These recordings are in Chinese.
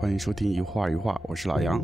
欢迎收听一画一画，我是老杨，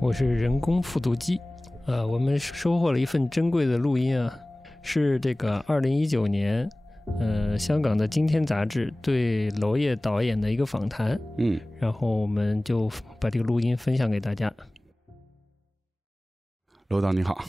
我是人工复读机。呃，我们收获了一份珍贵的录音啊，是这个二零一九年，呃，香港的《今天》杂志对娄烨导演的一个访谈。嗯，然后我们就把这个录音分享给大家。娄导你好，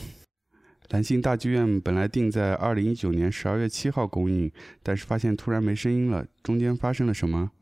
蓝星大剧院本来定在二零一九年十二月七号公映，但是发现突然没声音了，中间发生了什么？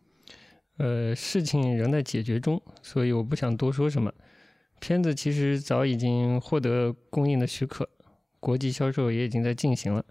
呃，事情仍在解决中，所以我不想多说什么。片子其实早已经获得公映的许可，国际销售也已经在进行了，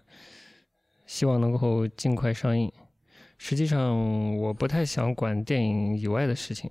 希望能够尽快上映。实际上，我不太想管电影以外的事情，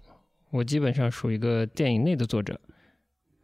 我基本上属于一个电影内的作者，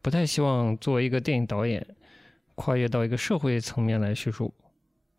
不太希望作为一个电影导演跨越到一个社会层面来叙述。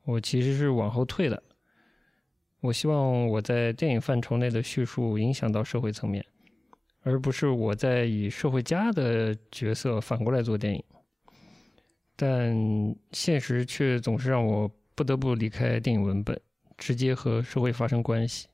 我其实是往后退的。我希望我在电影范畴内的叙述影响到社会层面，而不是我在以社会家的角色反过来做电影。但现实却总是让我不得不离开电影文本，直接和社会发生关系。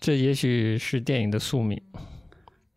这也许是电影的宿命。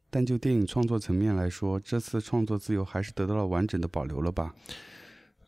但就电影创作层面来说，这次创作自由还是得到了完整的保留了吧？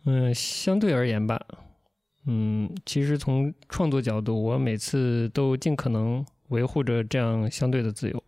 嗯，相对而言吧。嗯，其实从创作角度，我每次都尽可能维护着这样相对的自由，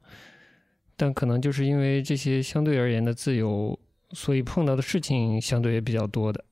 但可能就是因为这些相对而言的自由，所以碰到的事情相对也比较多的。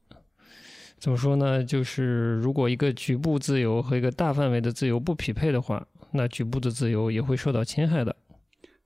怎么说呢？就是如果一个局部自由和一个大范围的自由不匹配的话，那局部的自由也会受到侵害的。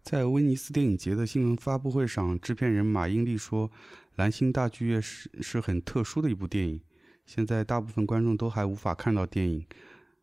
在威尼斯电影节的新闻发布会上，制片人马英丽说：“蓝星大剧院是是很特殊的一部电影。”现在大部分观众都还无法看到电影，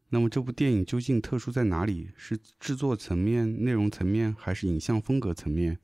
那么这部电影究竟特殊在哪里？是制作层面、内容层面，还是影像风格层面？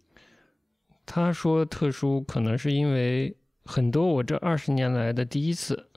他说特殊，可能是因为很多我这二十年来的第一次，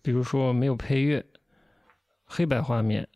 比如说没有配乐、黑白画面，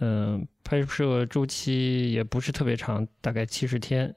嗯，拍摄周期也不是特别长，大概七十天，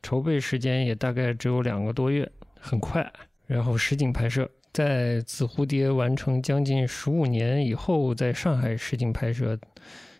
筹备时间也大概只有两个多月，很快，然后实景拍摄。在《紫蝴蝶》完成将近十五年以后，在上海实景拍摄，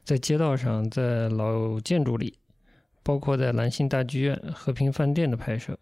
在街道上，在老建筑里，包括在兰心大剧院、和平饭店的拍摄。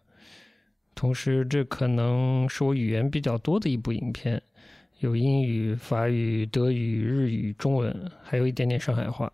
同时，这可能是我语言比较多的一部影片，有英语、法语、德语、日语、中文，还有一点点上海话，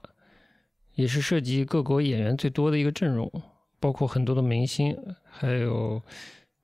也是涉及各国演员最多的一个阵容，包括很多的明星，还有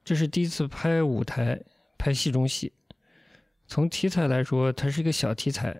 这是第一次拍舞台。拍戏中戏，从题材来说，它是一个小题材，《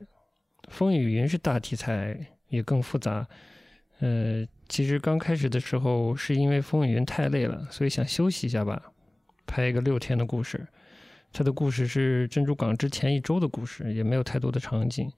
风雨云》是大题材，也更复杂。呃，其实刚开始的时候是因为《风雨云》太累了，所以想休息一下吧，拍一个六天的故事。它的故事是珍珠港之前一周的故事，也没有太多的场景，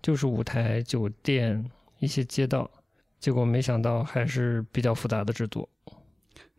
就是舞台、酒店、一些街道。结果没想到还是比较复杂的制作。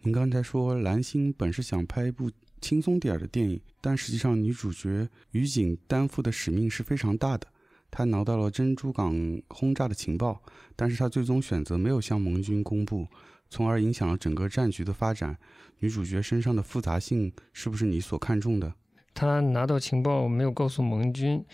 您刚才说蓝星本是想拍一部。轻松点儿的电影，但实际上女主角于景担负的使命是非常大的。她拿到了珍珠港轰炸的情报，但是她最终选择没有向盟军公布，从而影响了整个战局的发展。女主角身上的复杂性是不是你所看重的？她拿到情报没有告诉盟军，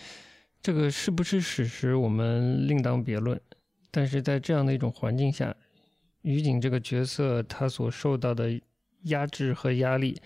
这个是不是史实我们另当别论。但是在这样的一种环境下，于景这个角色她所受到的压制和压力。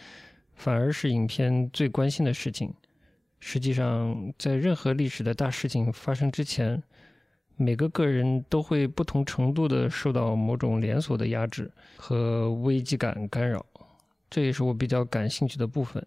反而是影片最关心的事情。实际上，在任何历史的大事情发生之前，每个个人都会不同程度的受到某种连锁的压制和危机感干扰。这也是我比较感兴趣的部分，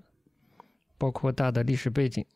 包括大的历史背景。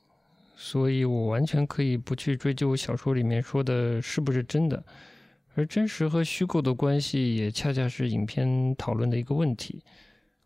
所以我完全可以不去追究小说里面说的是不是真的，而真实和虚构的关系也恰恰是影片讨论的一个问题。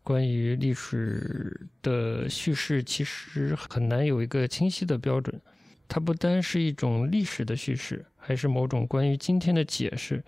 关于历史的叙事，其实很难有一个清晰的标准。它不单是一种历史的叙事，还是某种关于今天的解释，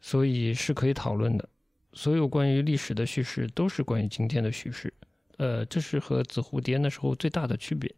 所以是可以讨论的。所有关于历史的叙事都是关于今天的叙事。呃，这是和《紫蝴蝶》那时候最大的区别。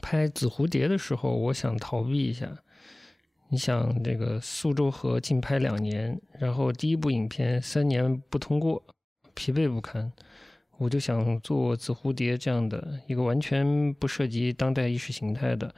拍《紫蝴蝶》的时候，我想逃避一下。你想，这个苏州河禁拍两年，然后第一部影片三年不通过，疲惫不堪。我就想做紫蝴蝶这样的一个完全不涉及当代意识形态的，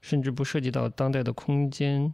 甚至不涉及到当代的空间、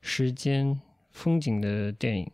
时间、风景的电影，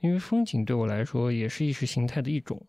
因为风景对我来说也是意识形态的一种。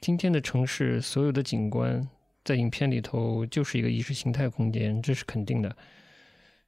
今天的城市所有的景观，在影片里头就是一个意识形态空间，这是肯定的。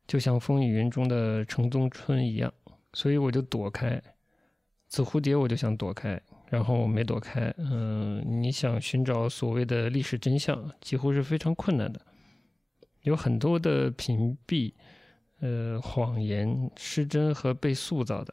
就像《风雨云》中的城中村一样，所以我就躲开紫蝴蝶，我就想躲开，然后没躲开。嗯，你想寻找所谓的历史真相，几乎是非常困难的，有很多的屏蔽。呃，谎言、失真和被塑造的，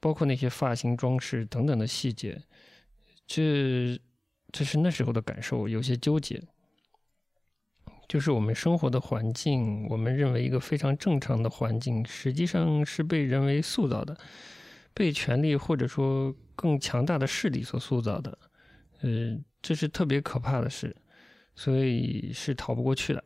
包括那些发型、装饰等等的细节，这这是那时候的感受，有些纠结。就是我们生活的环境，我们认为一个非常正常的环境，实际上是被人为塑造的，被权力或者说更强大的势力所塑造的。呃，这是特别可怕的事，所以是逃不过去的。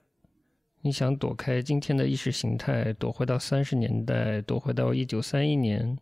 你想躲开今天的意识形态，躲回到三十年代，躲回到一九三一年，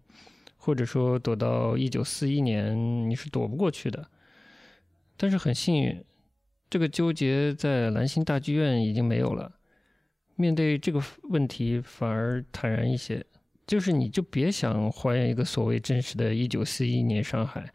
或者说躲到一九四一年，你是躲不过去的。但是很幸运，这个纠结在兰心大剧院已经没有了。面对这个问题，反而坦然一些。就是你就别想还原一个所谓真实的一九四一年上海，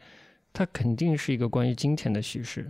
它肯定是一个关于今天的叙事。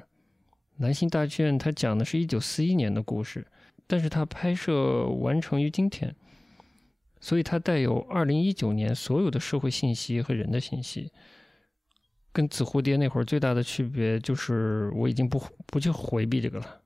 兰心大剧院它讲的是一九四一年的故事。但是它拍摄完成于今天，所以它带有二零一九年所有的社会信息和人的信息。跟紫蝴蝶那会儿最大的区别就是，我已经不不去回避这个了。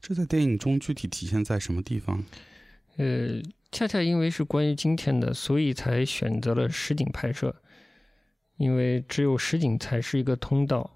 这在电影中具体体现在什么地方？呃，恰恰因为是关于今天的，所以才选择了实景拍摄，因为只有实景才是一个通道。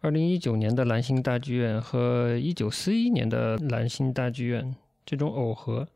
二零一九年的蓝星大剧院和一九四一年的蓝星大剧院这种耦合，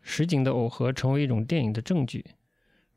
实景的耦合成为一种电影的证据，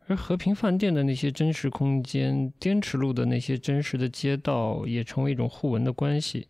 而和平饭店的那些真实空间、滇池路的那些真实的街道也成为一种互文的关系，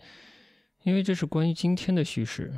因为这是关于今天的叙事，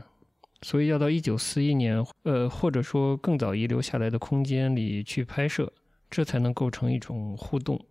所以要到一九四一年，呃，或者说更早遗留下来的空间里去拍摄，这才能构成一种互动，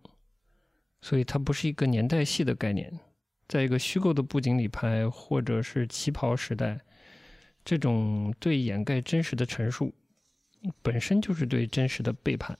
所以它不是一个年代戏的概念。在一个虚构的布景里拍，或者是旗袍时代，这种对掩盖真实的陈述，本身就是对真实的背叛。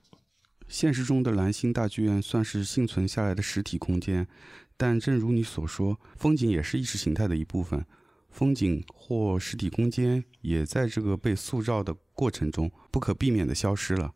现实中的蓝星大剧院算是幸存下来的实体空间，但正如你所说，风景也是意识形态的一部分。风景或实体空间也在这个被塑造的过程中不可避免的消失了。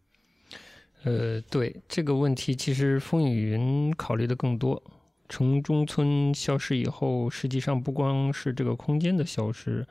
呃，对这个问题，其实风雨云考虑的更多。城中村消失以后，实际上不光是这个空间的消失，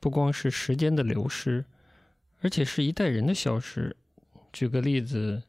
不光是时间的流失，而且是一代人的消失。举个例子，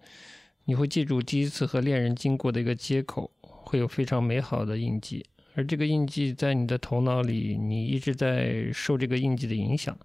你会记住第一次和恋人经过的一个街口，会有非常美好的印记，而这个印记在你的头脑里，你一直在受这个印记的影响。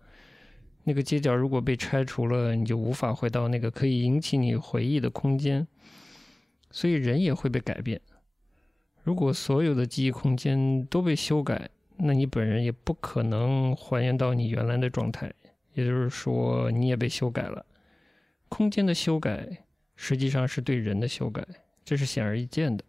那个街角如果被拆除了，你就无法回到那个可以引起你回忆的空间，所以人也会被改变。如果所有的记忆空间都被修改，那你本人也不可能还原到你原来的状态。也就是说，你也被修改了。空间的修改实际上是对人的修改，这是显而易见的。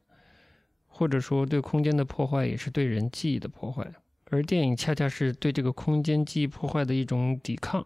或者说，对空间的破坏也是对人记忆的破坏。而电影恰恰是对这个空间记忆破坏的一种抵抗，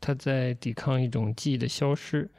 它在抵抗一种记忆的消失。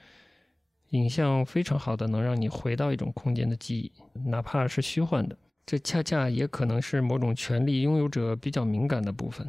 影像非常好的，能让你回到一种空间的记忆，哪怕是虚幻的。这恰恰也可能是某种权力拥有者比较敏感的部分。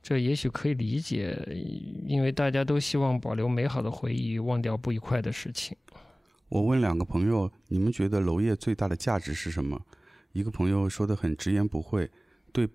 这也许可以理解，因为大家都希望保留美好的回忆，忘掉不愉快的事情。我问两个朋友，你们觉得娄烨最大的价值是什么？一个朋友说的很直言不讳，对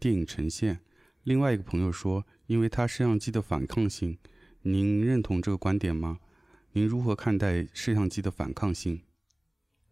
电影呈现。另外一个朋友说，因为他摄像机的反抗性。您认同这个观点吗？您如何看待摄像机的反抗性？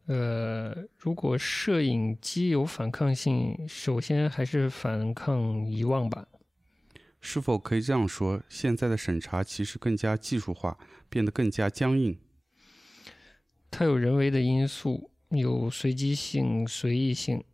呃，如果摄影机有反抗性，首先还是反抗遗忘吧。是否可以这样说？现在的审查其实更加技术化，变得更加僵硬。它有人为的因素，有随机性、随意性，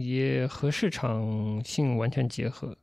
也和市场性完全结合。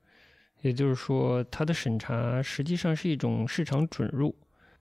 也就是说，它的审查实际上是一种市场准入。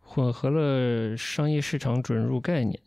混合了商业市场准入概念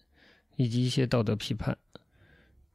以及一些道德批判。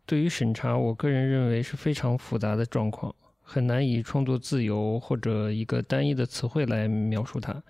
对于审查，我个人认为是非常复杂的状况，很难以创作自由或者一个单一的词汇来描述它。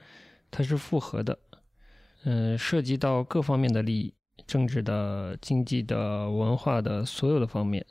它是复合的，嗯，涉及到各方面的利益。政治的、经济的、文化的所有的方面，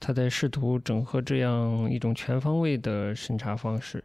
他在试图整合这样一种全方位的审查方式，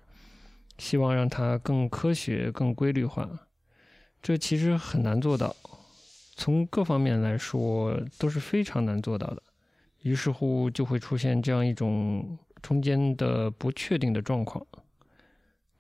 希望让它更科学、更规律化。这其实很难做到，从各方面来说都是非常难做到的。于是乎，就会出现这样一种中间的不确定的状况。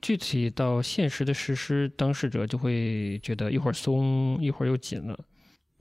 具体到现实的实施，当事者就会觉得一会儿松，一会儿又紧了，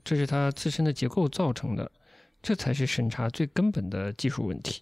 这是它自身的结构造成的，这才是审查最根本的技术问题。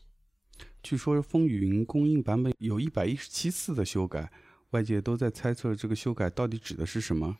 据说风雨云供应版本有一百一十七次的修改，外界都在猜测这个修改到底指的是什么。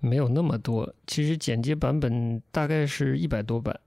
没有那么多，其实剪接版本大概是一百多版，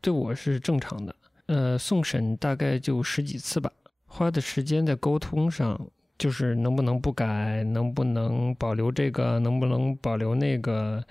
对我是正常的。呃，送审大概就十几次吧，花的时间在沟通上。就是能不能不改，能不能保留这个，能不能保留那个，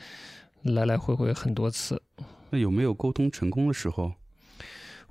来来回回很多次。那有没有沟通成功的时候？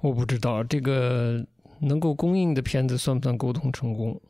我不知道这个能够供应的片子算不算沟通成功？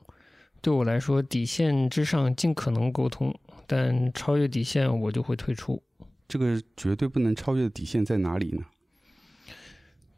对我来说，底线之上尽可能沟通，但超越底线我就会退出。这个绝对不能超越的底线在哪里呢？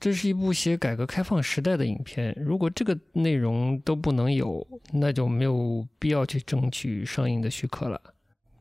这是一部写改革开放时代的影片，如果这个内容都不能有，那就没有必要去争取上映的许可了。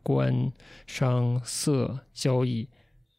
官、商、色、交易、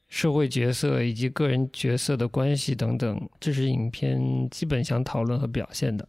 社会角色以及个人角色的关系等等，这是影片基本想讨论和表现的。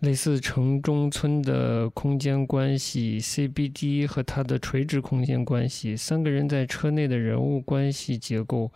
类似城中村的空间关系、CBD 和它的垂直空间关系、三个人在车内的人物关系结构。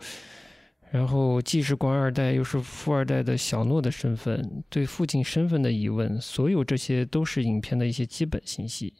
然后既是官二代又是富二代的小诺的身份，对父亲身份的疑问，所有这些都是影片的一些基本信息。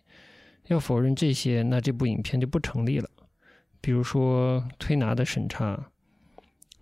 要否认这些，那这部影片就不成立了。比如说推拿的审查，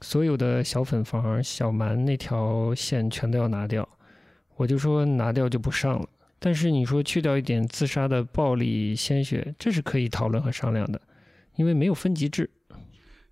所有的小粉房、小蛮那条线全都要拿掉。我就说拿掉就不上了。但是你说去掉一点自杀的暴力鲜血，这是可以讨论和商量的，因为没有分级制。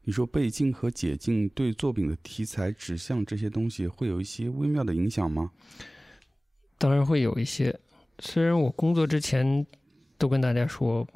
你说被禁和解禁对作品的题材指向这些东西会有一些微妙的影响吗？当然会有一些。虽然我工作之前都跟大家说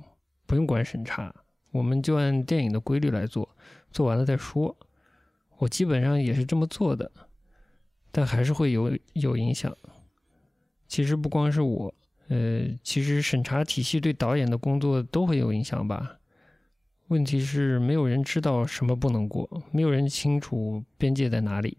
不用管审查，我们就按电影的规律来做，做完了再说。我基本上也是这么做的，但还是会有有影响。其实不光是我，呃，其实审查体系对导演的工作都会有影响吧。问题是没有人知道什么不能过，没有人清楚边界在哪里。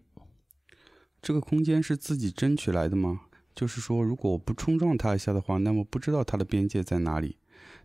这个空间是自己争取来的吗？就是说，如果我不冲撞它一下的话，那么不知道它的边界在哪里。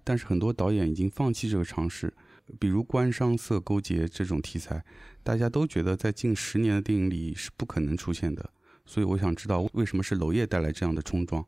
但是很多导演已经放弃这个尝试，比如官商色勾结这种题材，大家都觉得在近十年的电影里是不可能出现的。所以我想知道，为什么是娄烨带来这样的冲撞？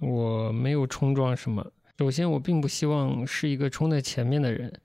我没有冲撞什么。首先，我并不希望是一个冲在前面的人。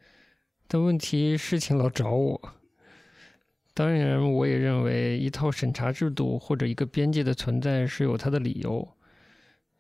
但问题，事情老找我。当然，我也认为一套审查制度或者一个边界的存在是有它的理由。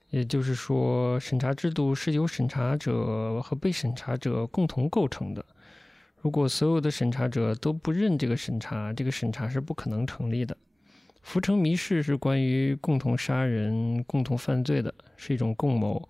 也就是说，审查制度是由审查者和被审查者共同构成的。如果所有的审查者都不认这个审查，这个审查是不可能成立的。浮城谜事是关于共同杀人、共同犯罪的，是一种共谋，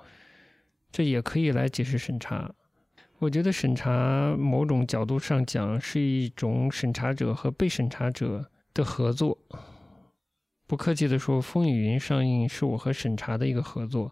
这也可以来解释审查。我觉得审查某种角度上讲是一种审查者和被审查者的合作。不客气地说，《风雨云》上映是我和审查的一个合作。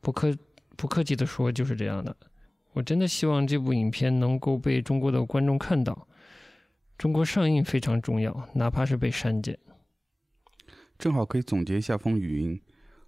不客不客气地说，就是这样的。我真的希望这部影片能够被中国的观众看到。中国上映非常重要，哪怕是被删减。正好可以总结一下《风雨云》。《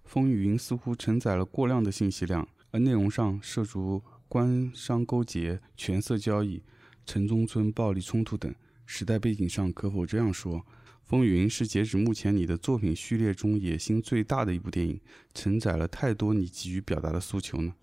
风雨云》似乎承载了过量的信息量，而内容上涉足。官商勾结、权色交易、城中村暴力冲突等时代背景上，可否这样说，《风云》是截止目前你的作品序列中野心最大的一部电影，承载了太多你急于表达的诉求呢？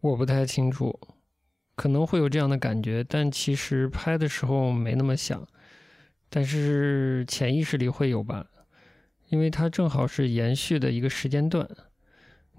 我不太清楚，可能会有这样的感觉，但其实拍的时候没那么想，但是潜意识里会有吧，因为它正好是延续的一个时间段。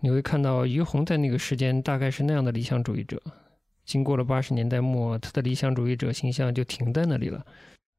你会看到于洪在那个时间大概是那样的理想主义者，经过了八十年代末，他的理想主义者形象就停在那里了，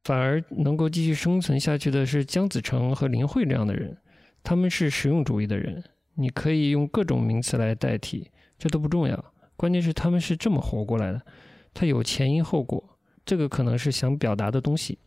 反而能够继续生存下去的是姜子成和林慧这样的人，他们是实用主义的人，你可以用各种名词来代替，这都不重要，关键是他们是这么活过来的，他有前因后果，这个可能是想表达的东西。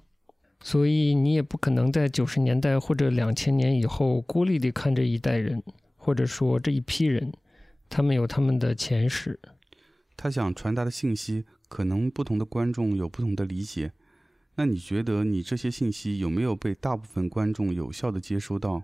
所以你也不可能在九十年代或者两千年以后孤立地看这一代人，或者说这一批人，他们有他们的前史。他想传达的信息，可能不同的观众有不同的理解。那你觉得你这些信息有没有被大部分观众有效的接收到？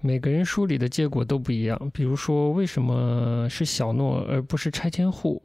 每个人梳理的结果都不一样。比如说，为什么是小诺而不是拆迁户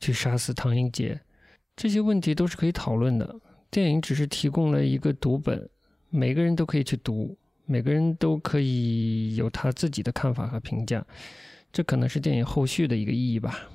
去杀死唐英杰？这些问题都是可以讨论的。电影只是提供了一个读本，每个人都可以去读，每个人都可以有他自己的看法和评价，这可能是电影后续的一个意义吧。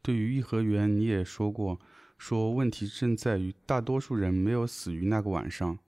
对于颐和园，你也说过，说问题正在于大多数人没有死于那个晚上，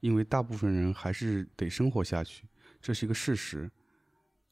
因为大部分人还是得生活下去，这是一个事实，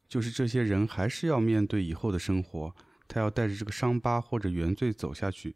就是这些人还是要面对以后的生活，他要带着这个伤疤或者原罪走下去。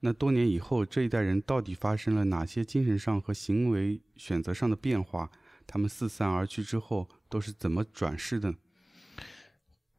那多年以后，这一代人到底发生了哪些精神上和行为选择上的变化？他们四散而去之后，都是怎么转世的？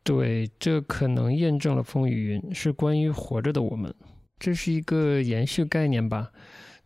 对，这可能验证了风雨云是关于活着的我们，这是一个延续概念吧？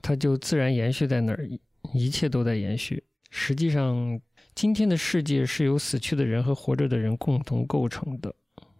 它就自然延续在那儿，一切都在延续。实际上，今天的世界是由死去的人和活着的人共同构成的，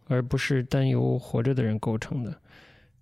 而不是单由活着的人构成的。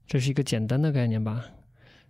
这是一个简单的概念吧，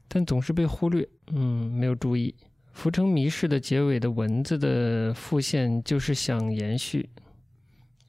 但总是被忽略。嗯，没有注意《浮城谜事》的结尾的文字的复现，就是想延续，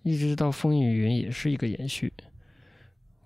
一直到《风雨云》也是一个延续。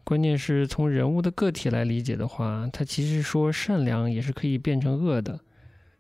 关键是从人物的个体来理解的话，它其实说善良也是可以变成恶的，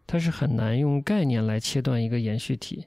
它是很难用概念来切断一个延续体。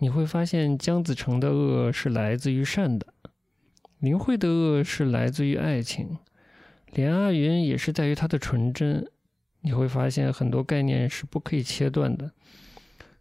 你会发现姜子成的恶是来自于善的，林慧的恶是来自于爱情。连阿云也是在于他的纯真，你会发现很多概念是不可以切断的。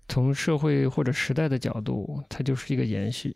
从社会或者时代的角度，它就是一个延续。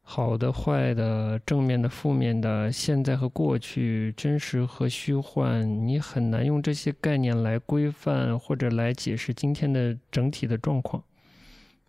好的、坏的、正面的、负面的、现在和过去、真实和虚幻，你很难用这些概念来规范或者来解释今天的整体的状况。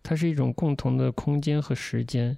它是一种共同的空间和时间。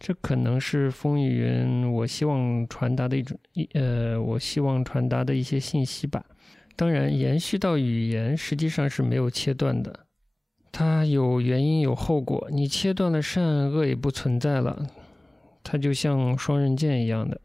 这可能是风雨云我希望传达的一种一呃，我希望传达的一些信息吧。当然，延续到语言实际上是没有切断的，它有原因有后果。你切断了善恶也不存在了，它就像双刃剑一样的，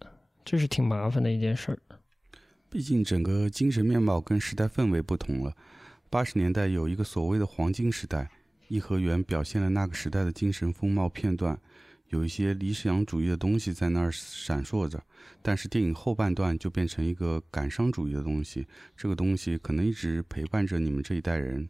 这是挺麻烦的一件事儿。毕竟整个精神面貌跟时代氛围不同了。八十年代有一个所谓的黄金时代，颐和园表现了那个时代的精神风貌片段。有一些理想主义的东西在那儿闪烁着，但是电影后半段就变成一个感伤主义的东西。这个东西可能一直陪伴着你们这一代人，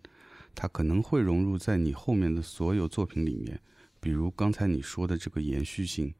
它可能会融入在你后面的所有作品里面，比如刚才你说的这个延续性。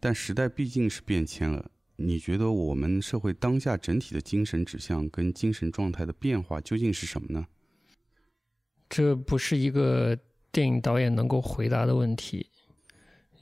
但时代毕竟是变迁了，你觉得我们社会当下整体的精神指向跟精神状态的变化究竟是什么呢？这不是一个电影导演能够回答的问题。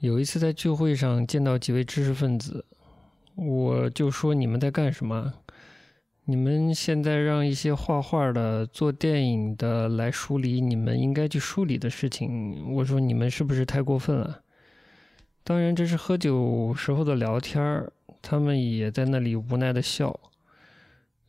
有一次在聚会上见到几位知识分子，我就说：“你们在干什么？你们现在让一些画画的、做电影的来梳理你们应该去梳理的事情。”我说：“你们是不是太过分了？”当然，这是喝酒时候的聊天，他们也在那里无奈的笑。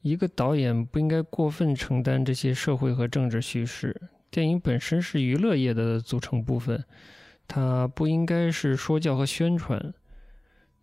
一个导演不应该过分承担这些社会和政治叙事，电影本身是娱乐业的组成部分。它不应该是说教和宣传。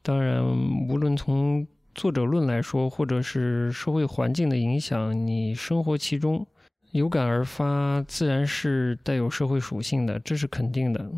当然，无论从作者论来说，或者是社会环境的影响，你生活其中，有感而发，自然是带有社会属性的，这是肯定的。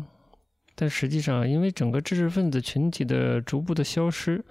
但实际上，因为整个知识分子群体的逐步的消失，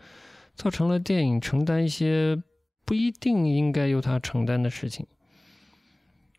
造成了电影承担一些不一定应该由他承担的事情。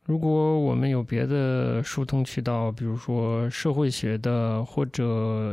如果我们有别的疏通渠道，比如说社会学的或者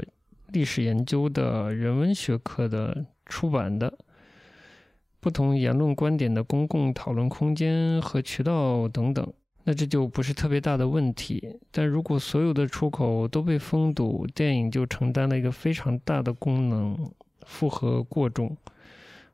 历史研究的、人文学科的、出版的不同言论观点的公共讨论空间和渠道等等，那这就不是特别大的问题。但如果所有的出口都被封堵，电影就承担了一个非常大的功能负荷过重，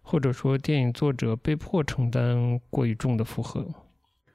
或者说电影作者被迫承担过于重的负荷。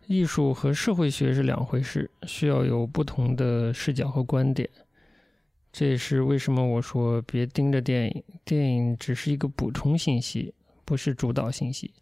艺术和社会学是两回事，需要有不同的视角和观点。这也是为什么我说别盯着电影，电影只是一个补充信息，不是主导信息。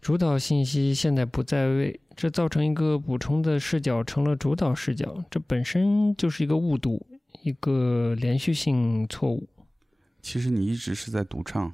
主导信息现在不在位，这造成一个补充的视角成了主导视角，这本身就是一个误读，一个连续性错误。其实你一直是在独唱，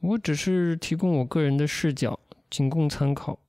我只是提供我个人的视角，仅供参考。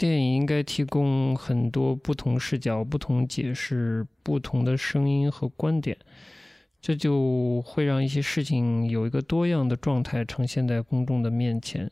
电影应该提供很多不同视角、不同解释、不同的声音和观点，这就会让一些事情有一个多样的状态呈现在公众的面前，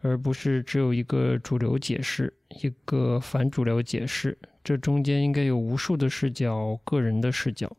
而不是只有一个主流解释、一个反主流解释。这中间应该有无数的视角、个人的视角，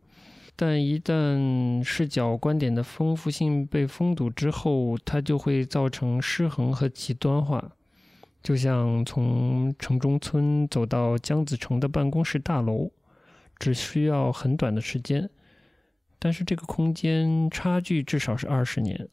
但一旦视角、观点的丰富性被封堵之后，它就会造成失衡和极端化。就像从城中村走到江子成的办公室大楼，只需要很短的时间，但是这个空间差距至少是二十年。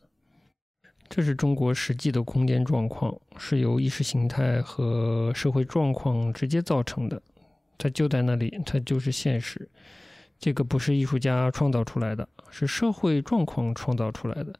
这是中国实际的空间状况，是由意识形态和社会状况直接造成的。它就在那里，它就是现实。这个不是艺术家创造出来的，是社会状况创造出来的。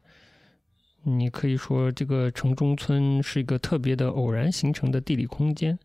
你可以说，这个城中村是一个特别的偶然形成的地理空间，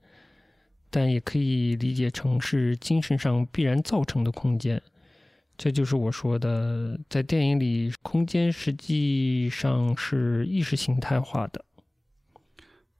但也可以理解成是精神上必然造成的空间。这就是我说的，在电影里，空间实际上是意识形态化的。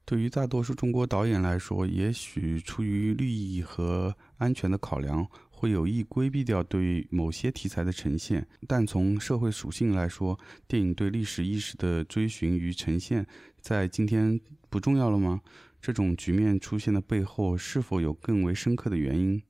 对于大多数中国导演来说，也许出于利益和安全的考量。会有意规避掉对某些题材的呈现，但从社会属性来说，电影对历史意识的追寻与呈现，在今天不重要了吗？这种局面出现的背后，是否有更为深刻的原因？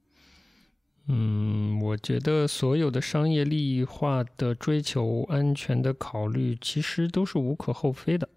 嗯，我觉得所有的商业利益化的追求、安全的考虑，其实都是无可厚非的，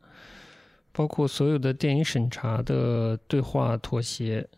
包括所有的电影审查的对话妥协，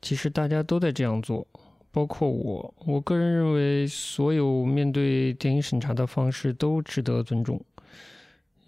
其实大家都在这样做。包括我，我个人认为，所有面对电影审查的方式都值得尊重，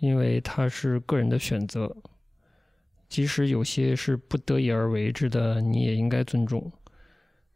因为它是个人的选择，即使有些是不得已而为之的，你也应该尊重。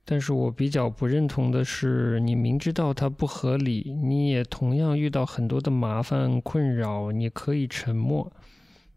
但是我比较不认同的是，你明知道它不合理，你也同样遇到很多的麻烦困扰，你可以沉默，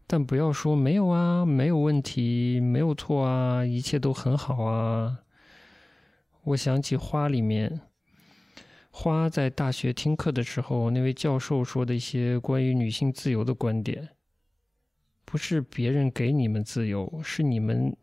但不要说没有啊，没有问题，没有错啊，一切都很好啊。我想起《花》里面，花在大学听课的时候，那位教授说的一些关于女性自由的观点，不是别人给你们自由，是你们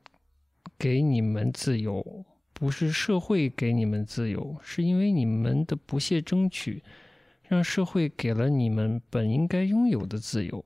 给你们自由，不是社会给你们自由，是因为你们的不懈争取，让社会给了你们本应该拥有的自由。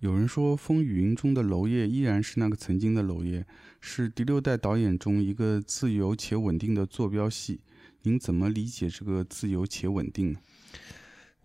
有人说，《风雨云》中的娄烨依然是那个曾经的娄烨，是第六代导演中一个自由且稳定的坐标系。您怎么理解这个自由且稳定？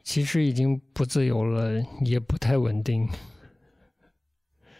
其实已经不自由了，也不太稳定。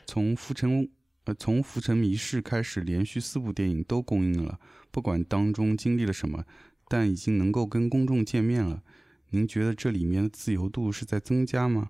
从《浮沉》呃，从《浮沉迷事》开始，连续四部电影都公映了，不管当中经历了什么，但已经能够跟公众见面了。您觉得这里面的自由度是在增加吗？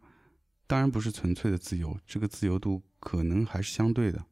当然不是纯粹的自由，这个自由度可能还是相对的。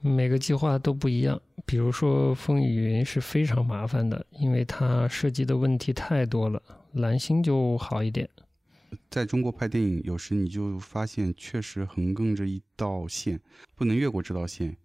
每个计划都不一样，比如说《风雨云》是非常麻烦的，因为它涉及的问题太多了。蓝星就好一点。在中国拍电影，有时你就发现确实横亘着一道线，不能越过这道线，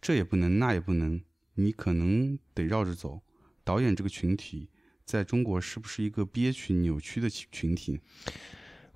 这也不能，那也不能，你可能得绕着走。导演这个群体，在中国是不是一个憋屈、扭曲的群体？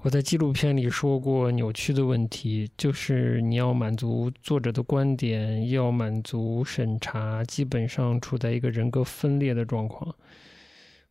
我在纪录片里说过，扭曲的问题就是你要满足作者的观点，要满足审查，基本上处在一个人格分裂的状况。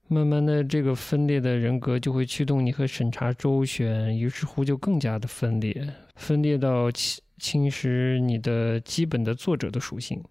慢慢的，这个分裂的人格就会驱动你和审查周旋，于是乎就更加的分裂，分裂到侵侵蚀你的基本的作者的属性。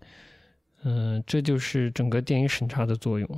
嗯，这就是整个电影审查的作用。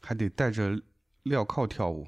还得带着镣铐跳舞。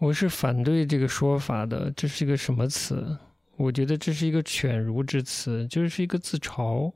我是反对这个说法的，这是一个什么词？我觉得这是一个犬儒之词，就是一个自嘲。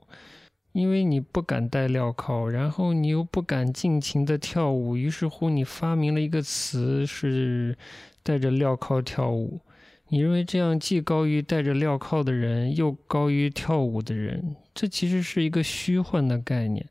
因为你不敢戴镣铐，然后你又不敢尽情的跳舞，于是乎你发明了一个词，是戴着镣铐跳舞。你认为这样既高于戴着镣铐的人，又高于跳舞的人，这其实是一个虚幻的概念。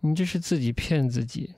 你这是自己骗自己。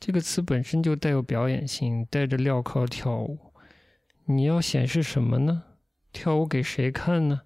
这个词本身就带有表演性，戴着镣铐跳舞，你要显示什么呢？跳舞给谁看呢？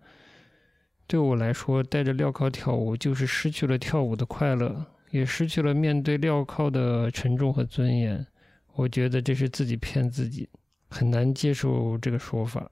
对我来说，带着镣铐跳舞就是失去了跳舞的快乐，也失去了面对镣铐的沉重和尊严。我觉得这是自己骗自己，很难接受这个说法。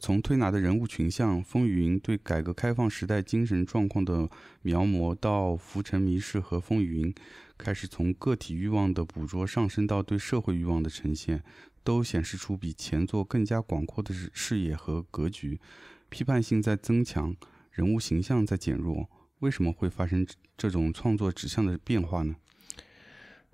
从推拿的人物群像风雨云对改革开放时代精神状况的描摹，到浮沉迷失和风雨云开始从个体欲望的捕捉上升到对社会欲望的呈现，都显示出比前作更加广阔的视野和格局。批判性在增强，人物形象在减弱。为什么会发生这种创作指向的变化呢？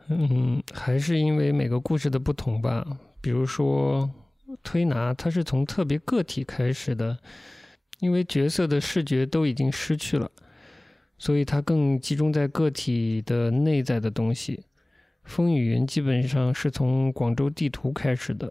嗯，还是因为每个故事的不同吧。比如说。推拿，它是从特别个体开始的，因为角色的视觉都已经失去了，所以它更集中在个体的内在的东西。风雨云基本上是从广州地图开始的，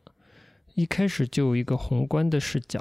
一开始就有一个宏观的视角，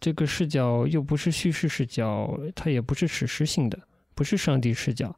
这个视角又不是叙事视角，它也不是史诗性的，不是上帝视角，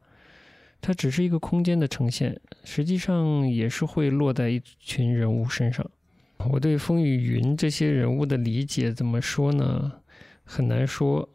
它只是一个空间的呈现，实际上也是会落在一群人物身上。我对风雨云这些人物的理解怎么说呢？很难说。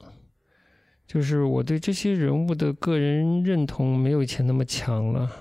就是我对这些人物的个人认同没有以前那么强了。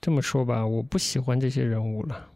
这么说吧，我不喜欢这些人物了。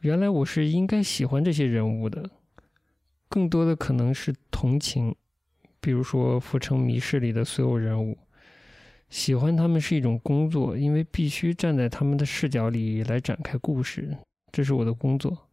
原来我是应该喜欢这些人物的，更多的可能是同情。比如说《浮城谜事》里的所有人物，喜欢他们是一种工作，因为必须站在他们的视角里来展开故事。这是我的工作，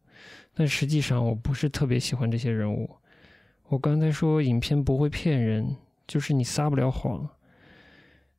但实际上我不是特别喜欢这些人物。我刚才说影片不会骗人，就是你撒不了谎，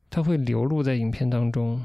它会流露在影片当中。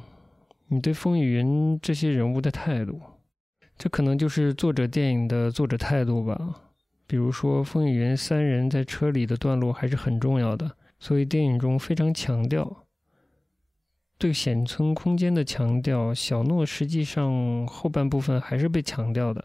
你对风雨云这些人物的态度，这可能就是作者电影的作者态度吧。比如说风雨云三人在车里的段落还是很重要的，所以电影中非常强调。对显村空间的强调，小诺实际上后半部分还是被强调的。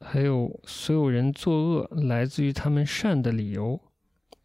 还有所有人作恶来自于他们善的理由，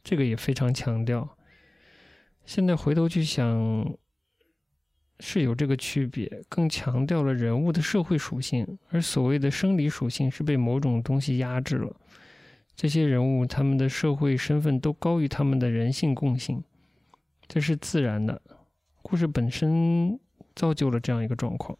这个也非常强调。现在回头去想，是有这个区别，更强调了人物的社会属性，而所谓的生理属性是被某种东西压制了。这些人物他们的社会身份都高于他们的人性共性，这是自然的。故事本身造就了这样一个状况。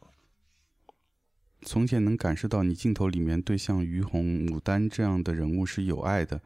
从前能感受到你镜头里面对像于红、牡丹这样的人物是有爱的，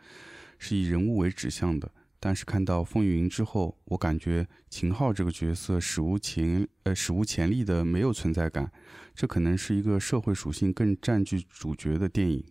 是以人物为指向的。但是看到风云之后，我感觉秦昊这个角色史无前呃史无前例的没有存在感。这可能是一个社会属性更占据主角的电影。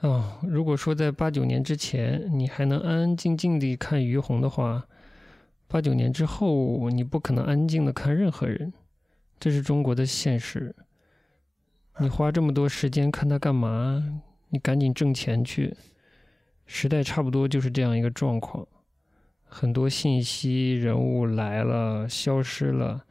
哦，如果说在八九年之前你还能安安静静地看于红的话。八九年之后，你不可能安静的看任何人，这是中国的现实。你花这么多时间看他干嘛？你赶紧挣钱去。时代差不多就是这样一个状况，很多信息人物来了，消失了，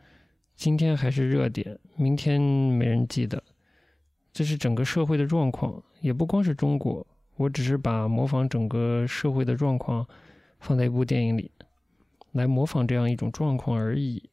今天还是热点，明天没人记得。这是整个社会的状况，也不光是中国。我只是把模仿整个社会的状况放在一部电影里。来模仿这样一种状况而已。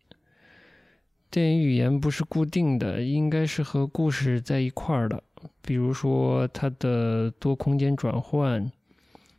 电影语言不是固定的，应该是和故事在一块儿的。比如说，它的多空间转换，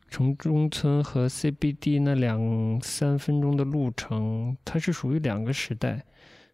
城中村和 CBD 那两三分钟的路程，它是属于两个时代，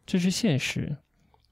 这是现实。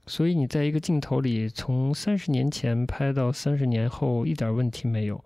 所以你在一个镜头里，从三十年前拍到三十年后，一点问题没有。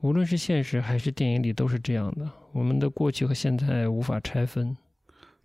无论是现实还是电影里都是这样的。我们的过去和现在无法拆分。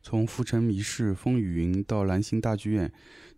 从《浮沉迷事》《风雨云》到《蓝星大剧院》，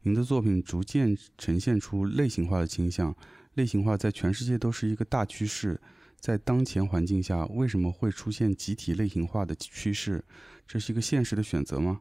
您的作品逐渐呈现出类型化的倾向。类型化在全世界都是一个大趋势。在当前环境下，为什么会出现集体类型化的趋势？这是一个现实的选择吗？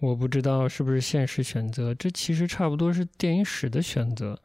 我不知道是不是现实选择，这其实差不多是电影史的选择。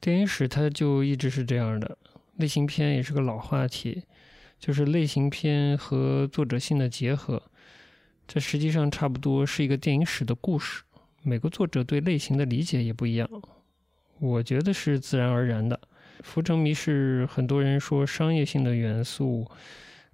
电影史它就一直是这样的。类型片也是个老话题，就是类型片和作者性的结合。这实际上差不多是一个电影史的故事。每个作者对类型的理解也不一样，我觉得是自然而然的。《浮城谜事》很多人说商业性的元素，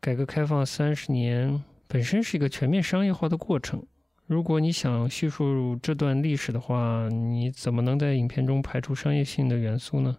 改革开放三十年本身是一个全面商业化的过程。如果你想叙述这段历史的话，你怎么能在影片中排除商业性的元素呢？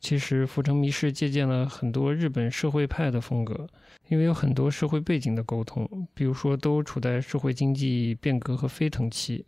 其实《浮城谜事》借鉴了很多日本社会派的风格，因为有很多社会背景的沟通，比如说都处在社会经济变革和飞腾期。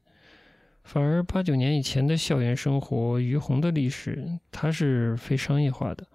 反而八九年以前的校园生活，于洪的历史，它是非商业化的。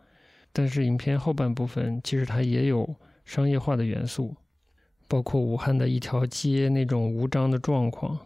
但是影片后半部分，其实它也有商业化的元素，包括武汉的一条街那种无章的状况。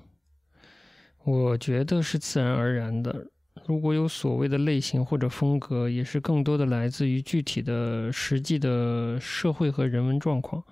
我觉得是自然而然的。如果有所谓的类型或者风格，也是更多的来自于具体的实际的社会和人文状况，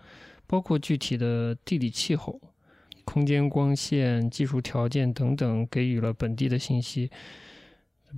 包括具体的地理气候。空间、光线、技术条件等等，给予了本地的信息，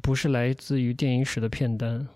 不是来自于电影史的片单。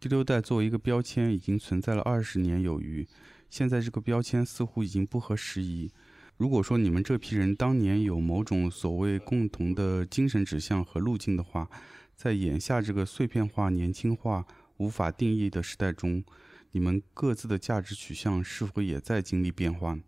第六代作为一个标签，已经存在了二十年有余，现在这个标签似乎已经不合时宜。如果说你们这批人当年有某种所谓共同的精神指向和路径的话，在眼下这个碎片化、年轻化、无法定义的时代中，你们各自的价值取向是否也在经历变化？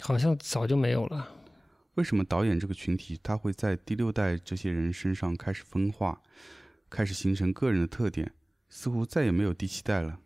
好像早就没有了。为什么导演这个群体他会在第六代这些人身上开始分化，开始形成个人的特点？似乎再也没有第七代了。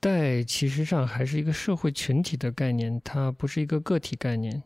代其实上还是一个社会群体的概念，它不是一个个体概念。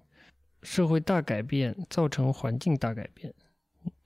社会大改变造成环境大改变，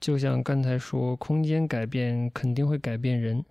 就像刚才说，空间改变肯定会改变人，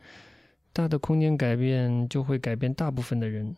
大的空间改变就会改变大部分的人。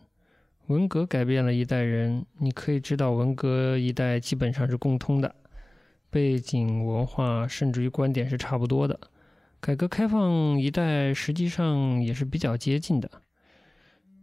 文革改变了一代人，你可以知道，文革一代基本上是共通的，背景、文化甚至于观点是差不多的。改革开放一代实际上也是比较接近的，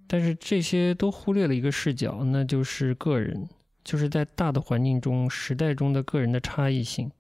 但是这些都忽略了一个视角，那就是个人，就是在大的环境中、时代中的个人的差异性，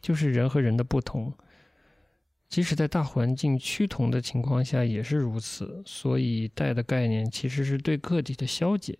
就是人和人的不同。即使在大环境趋同的情况下也是如此，所以“代”的概念其实是对个体的消解。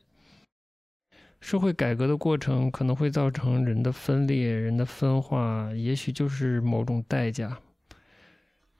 社会改革的过程可能会造成人的分裂、人的分化，也许就是某种代价。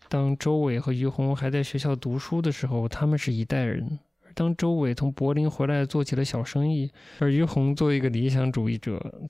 当周伟和于洪还在学校读书的时候，他们是一代人；当周伟从柏林回来做起了小生意，而于洪作为一个理想主义者，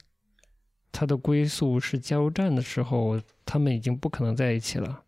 他的归宿是加油站的时候，他们已经不可能在一起了。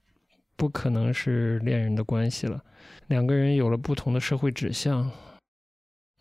不可能是恋人的关系了，两个人有了不同的社会指向。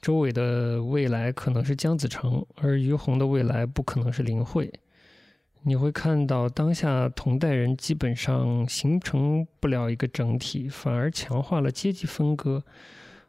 周伟的未来可能是姜子成，而于洪的未来不可能是林慧。你会看到当下同代人基本上形成不了一个整体，反而强化了阶级分割，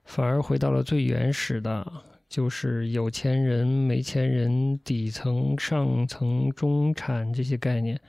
反而回到了最原始的，就是有钱人、没钱人、底层、上层、中产这些概念。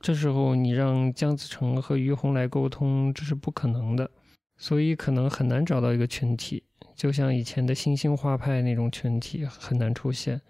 这时候你让姜子成和于洪来沟通，这是不可能的，所以可能很难找到一个群体，就像以前的新兴画派那种群体很难出现，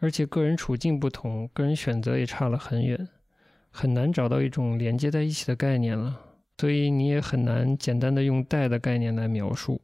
而且个人处境不同，个人选择也差了很远，很难找到一种连接在一起的概念了，所以你也很难简单的用代的概念来描述。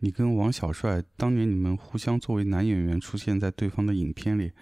你跟王小帅当年你们互相作为男演员出现在对方的影片里，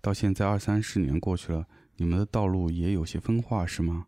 到现在二三十年过去了。你们的道路也有些分化，是吗？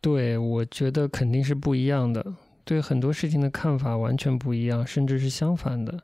对，我觉得肯定是不一样的，对很多事情的看法完全不一样，甚至是相反的。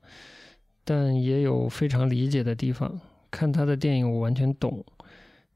但也有非常理解的地方。看他的电影，我完全懂，《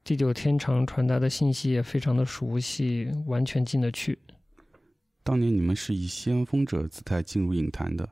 地久天长》传达的信息也非常的熟悉，完全进得去。当年你们是以先锋者姿态进入影坛的。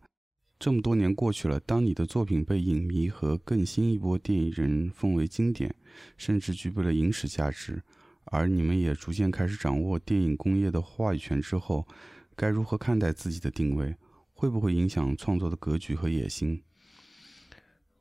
这么多年过去了，当你的作品被影迷和更新一波电影人奉为经典，甚至具备了影史价值，而你们也逐渐开始掌握电影工业的话语权之后，该如何看待自己的定位？会不会影响创作的格局和野心？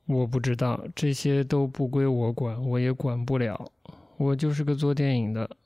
我不知道，这些都不归我管，我也管不了。我就是个做电影的。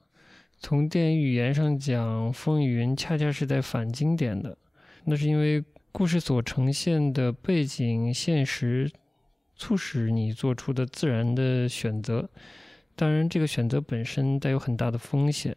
从电影语言上讲，《风云》恰恰是在反经典的，那是因为。故事所呈现的背景现实，促使你做出的自然的选择。当然，这个选择本身带有很大的风险。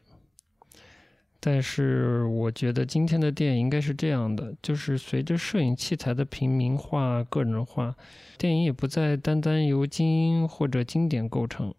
但是，我觉得今天的电影应该是这样的：就是随着摄影器材的平民化、个人化，电影也不再单单由精英或者经典构成，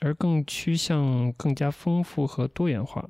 而更趋向更加丰富和多元化。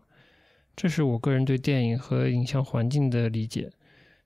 这是我个人对电影和影像环境的理解。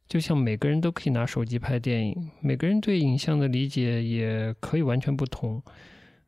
就像每个人都可以拿手机拍电影，每个人对影像的理解也可以完全不同。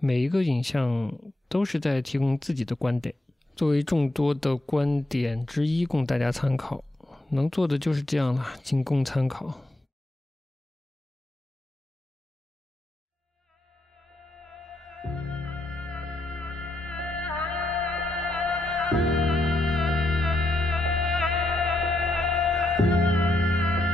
每一个影像都是在提供自己的观点，作为众多的观点之一，供大家参考。能做的就是这样了，仅供参考。